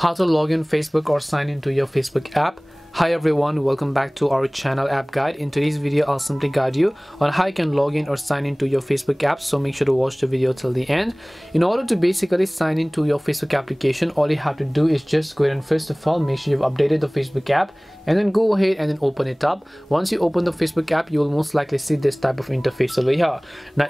how to log in Facebook or sign into your Facebook app. Hi everyone, welcome back to our channel app guide. In today's video, I'll simply guide you on how you can log in or sign into your Facebook app. So make sure to watch the video till the end. In order to basically sign into your Facebook application, all you have to do is just go ahead and first of all, make sure you've updated the Facebook app and then go ahead and then open it up. Once you open the Facebook app, you will most likely see this type of interface over here. Now,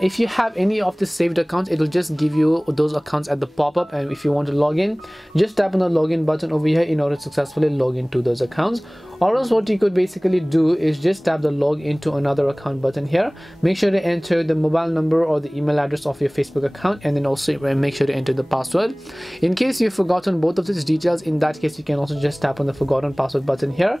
if you have any of the saved accounts, it'll just give you those accounts at the pop-up. And if you want to log in, just tap on the login button over here in order to successfully log into those accounts or else what you could basically do is just tap the log into another account button here. Make sure to enter the mobile number or the email address of your facebook account and then also make sure to enter the password. In case you've forgotten both of these details in that case you can also just tap on the forgotten password button here.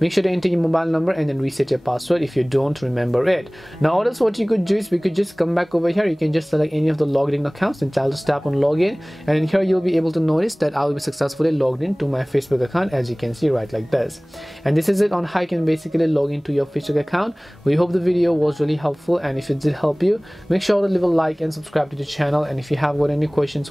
Make sure to enter your mobile number and then reset your password if you don't remember it. Now or else what you could do is we could just come back over here. You can just select any of the logged in accounts and I'll just tap on login and in here you'll be able to notice that I'll be successfully logged into my Facebook account as you can see right like this and this is it on how you can basically log into your Facebook account. We hope the video was really helpful and if it did help you, make sure to leave a like and subscribe to the channel and if you have got any questions,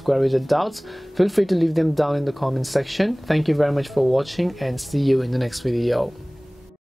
queries or doubts, feel free to leave them down in the comment section. Thank you very much for watching and see you in the next video.